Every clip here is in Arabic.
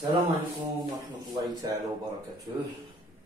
السلام عليكم ورحمة الله تعالى وبركاته.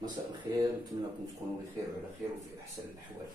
مساء الخير نتمنىكم تكونوا بخير وعلى خير وفي أحسن الأحوال.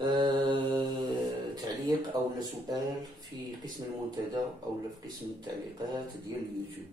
أه... تعليق أو سؤال في قسم المنتدى أو في قسم التعليقات ديال اليوتيوب.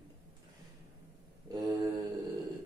أه...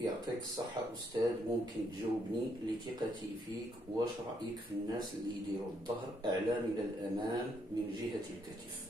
يعطيك الصحة أستاذ ممكن تجاوبني لثقتي فيك واش رأيك في الناس اللي يديروا الظهر أعلى من الأمام من جهة الكتف.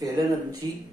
فعلا بنتي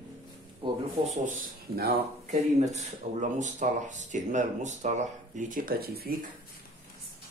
وبالخصوص مع كلمة أو مصطلح استعمال مصطلح لثقتي فيك.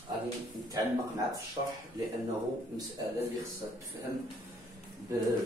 غادي نتعمق معك في الشرح لأنه مسألة اللي خصها تفهم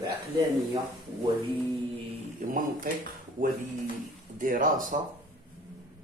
بعقلانية وبمنطق وبدراسة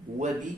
وبعلم.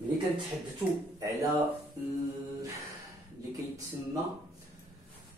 ملي كنتحدثوا على اللي كيتسمى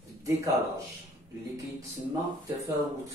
الديكالاج. اللي كيتسمى تفاوت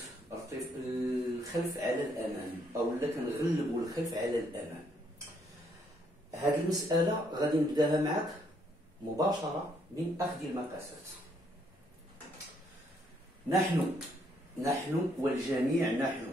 الخلف على الأمام أو لا كنغلبوا الخلف على الأمام. هذه المسألة غادي نبدأها معك مباشرة من أخذ المقاسات. نحن نحن والجميع نحن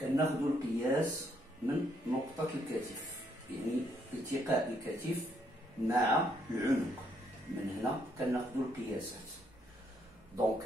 كناخذ القياس من نقطة الكتف يعني التقاء الكتف مع العنق. من هنا كناخذ القياسات. donc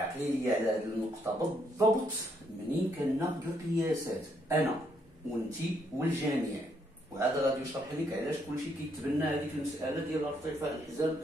عقلي لي على هذه النقطة. بالضبط منين كناخذ القياسات؟ أنا وأنتي والجميع. وهذا غادي يشرح لك علاش كلشي كيتبنى هذيك المسألة ديال ارتفاع الحزام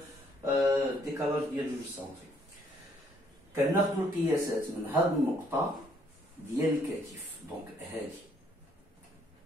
آه، ديال جوج سنتي. كناخذ القياسات من هذه النقطة ديال الكتف. donc هذه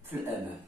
في الأمام.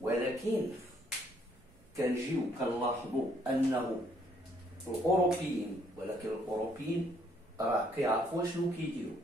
ولكن كنجيو كنلاحظوا أنه الأوروبيين ولكن الأوروبيين راه كيعرفوا شنو كيديروا.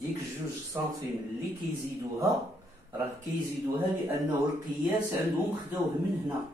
ديك جوج سنتيم اللي كيزيدوها راه كيزيدوها لأنه القياس عندهم خداوه من هنا.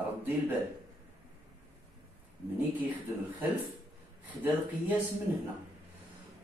ردي البال. مني كيخدم الخلف خدا القياس من هنا.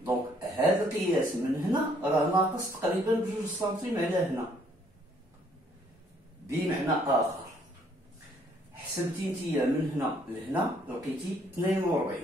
donc هذا القياس من هنا راه ناقص تقريبا بجوج سنتيم على هنا. بمعنى آخر. حسبتي نتيا من هنا لهنا لقيتي 42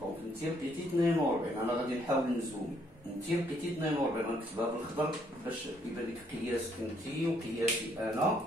donc انت لقيتي 42 أنا غادي نحاول نزوم انت لقيتي 42 غنكتبها بالخضر باش يبان لك قياسك انت وقياسي أنا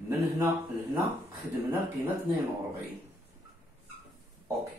من هنا لهنا خدمنا لقينا 42 OK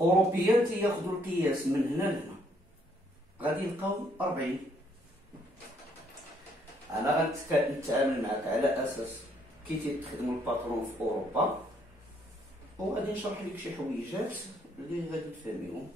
européen تياخذوا القياس من هنا لهنا غادي نلقاو 40 أنا غنتعامل معك على أساس كي تخدموا ال patron في أوروبا وغادي نشرح لك شي حويجات اللي غادي تفهميهم.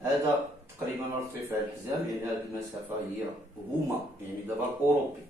هذا تقريبا ارتفاع الحزام يعني هذه المسافة هي هما يعني دابا الأوروبي.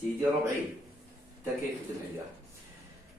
تيدير 40 حتى كيخدم عليها.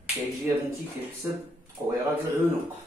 كيجي يا بنتي كيحسب تقويرات العنق.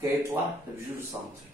كيطلع بجوج سنتي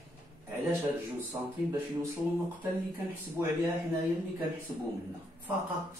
علاش هاد جوج سنتيم باش يوصلوا للنقطة اللي كنحسبوا عليها حنايا اللي كنحسبوا منها؟ فقط.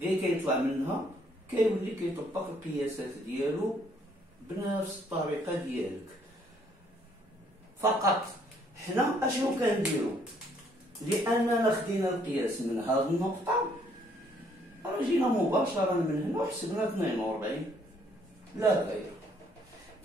غير كيطلع منها كيولي كيطبق القياسات ديالو بنفس الطريقة ديالك. فقط. حنا أشنو كنديرو؟ لأننا خدينا القياس من هاد النقطة راه جينا مباشرة من هنا وحسبنا 42 لا غير.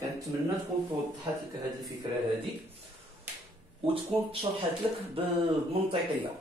كنتمنى تكون توضحات لك هذه الفكرة هذه وتكون تشرحت لك بمنطقية.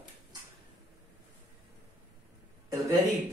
الغريب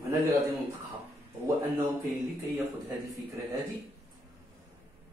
وهنا اللي غادي ننطقها هو أنه كاين اللي كياخذ هذه الفكرة هذه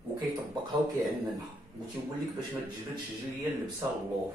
وكيطبقها وكيعممها. وتيقول لك باش ما تجبدش جليا اللبسه اللور.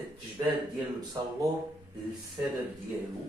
التجباد ديال اللبسه اللور السبب ديالو.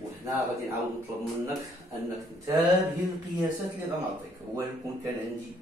وحنا غادي نعاود نطلب منك أنك تنتبه للقياسات اللي غنعطيك. هو يكون كان عندي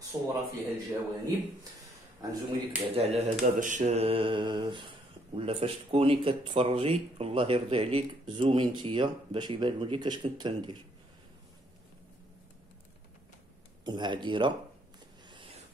صورة فيها الجوانب. غنزوم لك بعدا على هذا باش ولا فاش تكوني كتفرجي الله يرضي عليك زومي نتيا باش يبان لك اش كنت ندير مع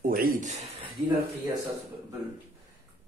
أعيد. خدينا القياسات بال...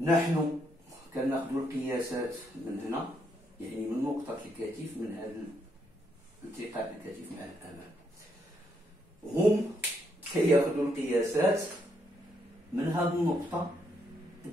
نحن كناخذوا القياسات من هنا يعني من نقطة الكتف من هذا التقاء الكتف مع الأمام. هم كياخذوا القياسات من هذه النقطة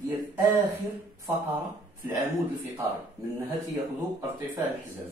ديال آخر فقرة في العمود الفقري منها تياخذوا ارتفاع الحزام.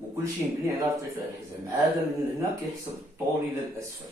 وكل شيء مبني على ارتفاع الحزام. عاد من هنا كيحسب الطول إلى الأسفل.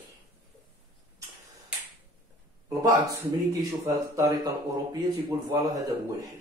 البعض ملي كيشوف هذه الطريقة الأوروبية تيقول voilà هذا هو الحل.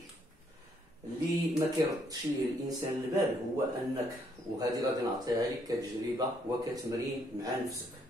اللي ما كيردش ليه الإنسان البال هو أنك وهذه غادي نعطيها لك كتجربة وكتمرين مع نفسك.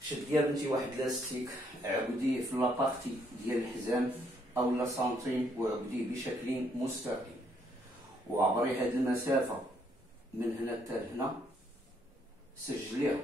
شد يا بنتي واحد élastique عبديه في la partie ديال الحزام أو لا سنتيم وعبديه بشكل مستقيم. وعبري هذه المسافة من هنا حتى لهنا سجليها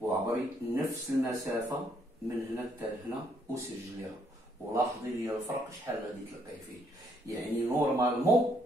وعبري نفس المسافة من هنا حتى لهنا وسجليها ولاحظي لي الفرق شحال غادي تلقاي فيه. يعني نورمالمون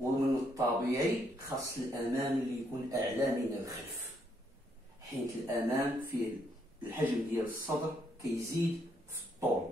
ومن الطبيعي خاص الأمام اللي يكون أعلى من الخلف. حيث الأمام فيه الحجم ديال الصدر كيزيد في الطول.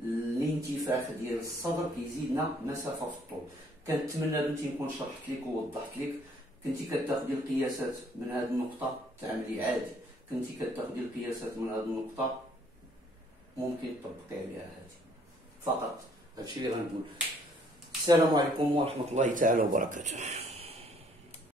الانتفاخ ديال الصدر كيزيدنا مسافة في الطول. كنتمنى بنتي نكون شرحت لك ووضحت لك. كنتي كتاخدي القياسات من هذه النقطة تعملي عادي. كنتي كتاخدي القياسات من هذه النقطة ممكن تطبقي عليها هذه فقط هادشي اللي غنقول. السلام عليكم ورحمة الله تعالى وبركاته.